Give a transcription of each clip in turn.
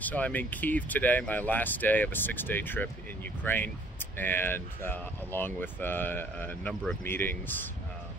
So I'm in Kiev today, my last day of a six-day trip in Ukraine, and uh, along with uh, a number of meetings, um,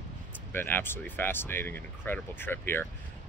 been absolutely fascinating and incredible trip here.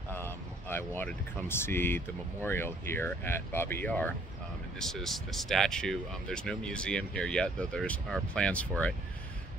Um, I wanted to come see the memorial here at Babi Yar, um, and this is the statue. Um, there's no museum here yet, though there's are plans for it.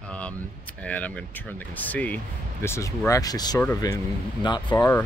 Um, and I'm going to turn the can see. This is we're actually sort of in not far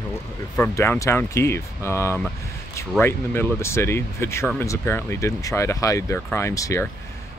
from downtown Kiev. Um, it's right in the middle of the city. The Germans apparently didn't try to hide their crimes here.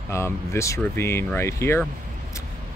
Um, this ravine right here,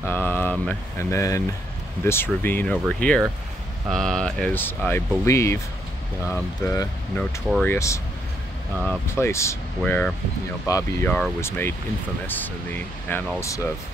um, and then this ravine over here uh, is, I believe, um, the notorious uh, place where you know Babi Yar was made infamous in the annals of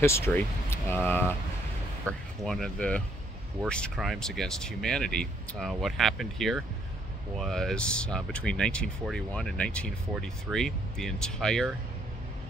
history. Uh, one of the worst crimes against humanity. Uh, what happened here was uh, between 1941 and 1943, the entire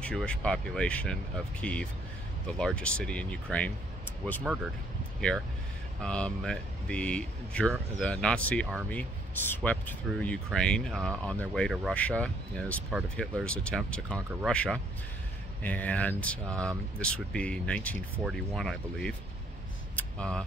Jewish population of Kiev, the largest city in Ukraine, was murdered here. Um, the, the Nazi army swept through Ukraine uh, on their way to Russia as part of Hitler's attempt to conquer Russia. And um, this would be 1941, I believe. Uh,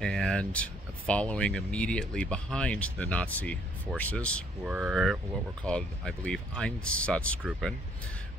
and following immediately behind the Nazi forces were what were called, I believe, Einsatzgruppen,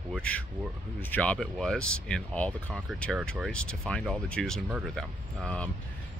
which were, whose job it was in all the conquered territories to find all the Jews and murder them. Um,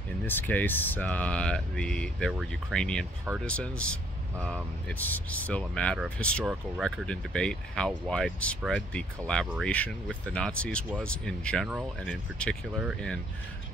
in this case, uh, the there were Ukrainian partisans. Um, it's still a matter of historical record and debate how widespread the collaboration with the Nazis was in general, and in particular in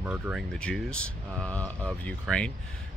murdering the Jews uh, of Ukraine,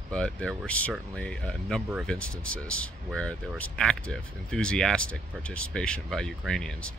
but there were certainly a number of instances where there was active, enthusiastic participation by Ukrainians.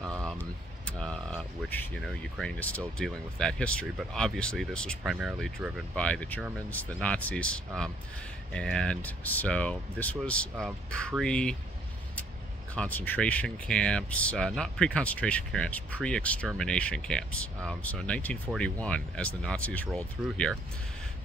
Um, uh, which you know Ukraine is still dealing with that history, but obviously this was primarily driven by the Germans, the Nazis, um, and so this was uh, pre concentration camps, uh, not pre-concentration camps, pre-extermination camps. Um, so in 1941, as the Nazis rolled through here,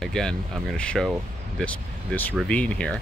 again, I'm going to show this this ravine here.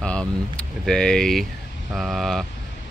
Um, they uh,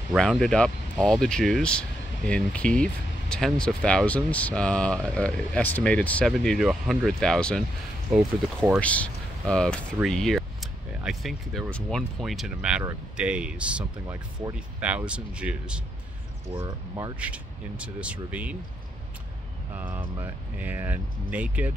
rounded up all the Jews in Kiev, tens of thousands, uh, uh estimated 70 to 100,000 over the course of three years. I think there was one point in a matter of days, something like 40,000 Jews were marched into this ravine um, and naked.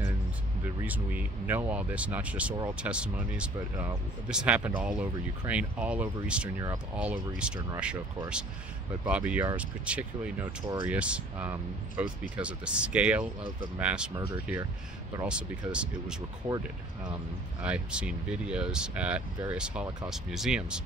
And the reason we know all this, not just oral testimonies, but uh, this happened all over Ukraine, all over Eastern Europe, all over Eastern Russia, of course. But Babi Yar is particularly notorious, um, both because of the scale of the mass murder here, but also because it was recorded. Um, I have seen videos at various Holocaust museums,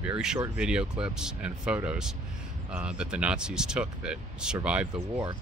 very short video clips and photos uh, that the Nazis took that survived the war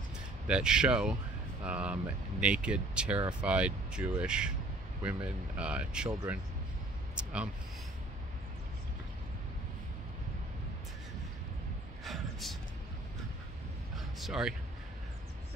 that show um, naked, terrified Jewish women, uh, children. Um, sorry.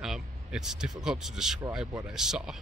Um, it's difficult to describe what I saw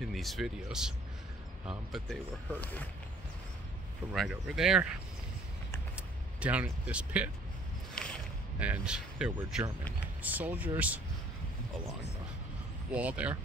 in these videos, um, but they were herded from right over there down at this pit, and there were German soldiers along the wall there,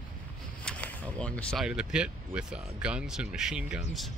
along the side of the pit with uh, guns and machine guns,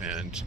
and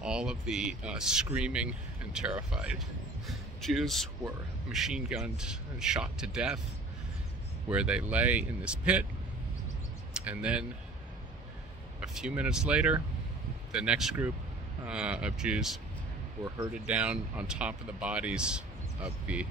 all of the uh, screaming and terrified Jews were machine gunned and shot to death where they lay in this pit. And then a few minutes later, the next group uh, of Jews were herded down on top of the bodies of the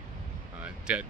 uh, dead,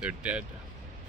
their dead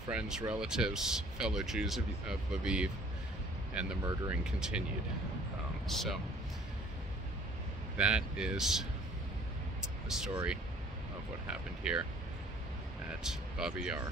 friends, relatives, fellow Jews of, of Lviv, and the murdering continued. Um, so that is the story of what happened here at Babi Yar.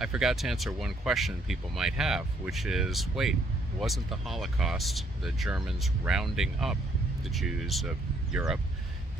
I forgot to answer one question people might have, which is, wait, wasn't the Holocaust the Germans rounding up the Jews of Europe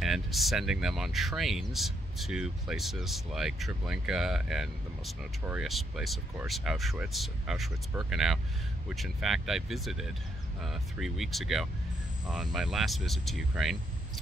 and sending them on trains to places like Treblinka and the most notorious place, of course, Auschwitz, Auschwitz-Birkenau, which in fact I visited uh, three weeks ago on my last visit to Ukraine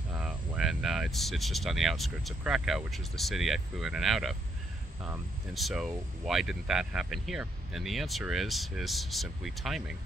uh, when uh, it's, it's just on the outskirts of Krakow, which is the city I flew in and out of. Um, and so why didn't that happen here? And the answer is, is simply timing.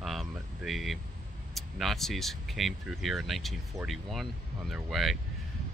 Um, the Nazis came through here in 1941 on their way,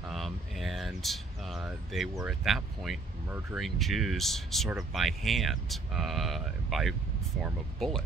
um, and uh, they were at that point murdering Jews sort of by hand, uh, by form of bullet.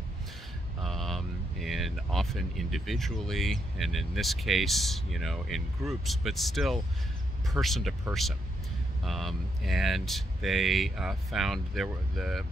Um, and often individually, and in this case, you know, in groups, but still person to person. Um, and they uh, found there were the,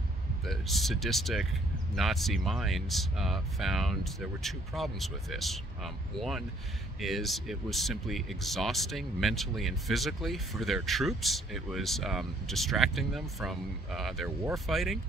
the sadistic Nazi minds uh, found there were two problems with this. Um, one is it was simply exhausting mentally and physically for their troops. It was um, distracting them from uh, their war fighting.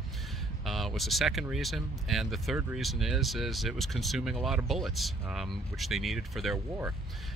Uh, was the second reason, and the third reason is is it was consuming a lot of bullets, um, which they needed for their war.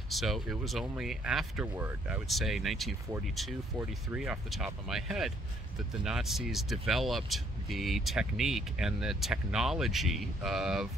So it was only afterward, I would say 1942, 43 off the top of my head, that the Nazis developed the technique and the technology of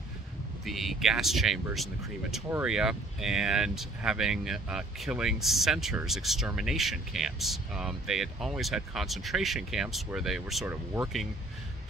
the gas chambers and the crematoria and having uh, killing centers, extermination camps. Um, they had always had concentration camps where they were sort of working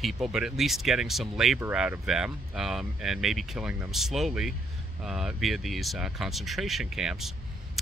people, but at least getting some labor out of them um, and maybe killing them slowly uh, via these uh, concentration camps.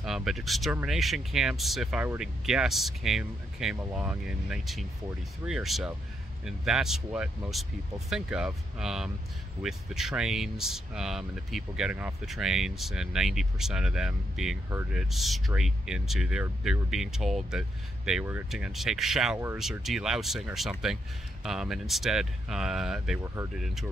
Uh, but extermination camps, if I were to guess, came came along in 1943 or so and that's what most people think of um, with the trains um, and the people getting off the trains and 90% of them being herded straight into their they were being told that they were going to take showers or delousing or something um, and instead uh, they were herded into a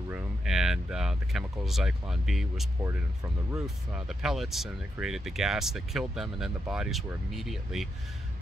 room and uh, the chemical Zyklon B was poured in from the roof uh, the pellets and it created the gas that killed them and then the bodies were immediately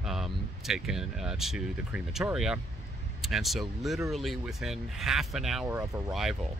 um, taken uh, to the crematoria and so, literally within half an hour of arrival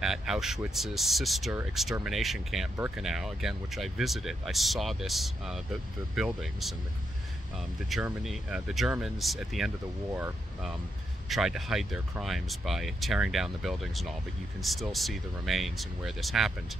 at Auschwitz's sister extermination camp, Birkenau, again, which I visited, I saw this, uh, the, the, buildings, and the, um, the, Germany, uh, the Germans at the end of the war um, tried to hide their crimes by tearing down the buildings and all, but you can still see the remains and where this happened.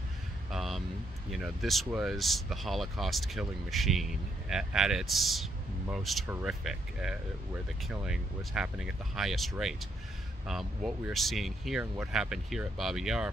Um, you know, this was the Holocaust killing machine at, at its most horrific, uh, where the killing was happening at the highest rate. Um, what we are seeing here and what happened here at Babi Yar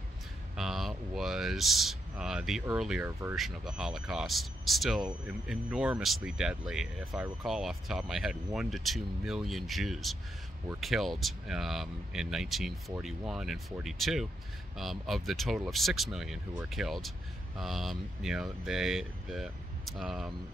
uh, was uh, the earlier version of the Holocaust, still enormously deadly. If I recall off the top of my head, one to two million Jews were killed um, in 1941 and 42 um, of the total of six million who were killed. Um, you know, they the um,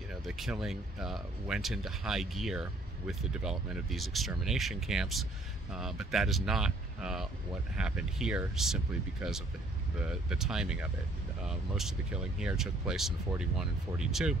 you know, the killing uh, went into high gear with the development of these extermination camps, uh, but that is not uh, what happened here simply because of the, the, the timing of it. Uh, most of the killing here took place in 41 and 42.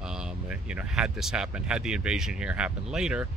Um, you know, had this happened, had the invasion here happened later,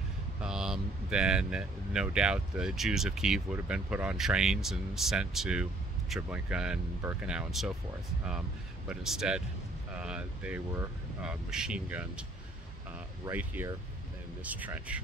um, then no doubt the Jews of Kiev would have been put on trains and sent to Treblinka and Birkenau and so forth. Um, but instead, uh, they were uh, machine gunned right here in this trench.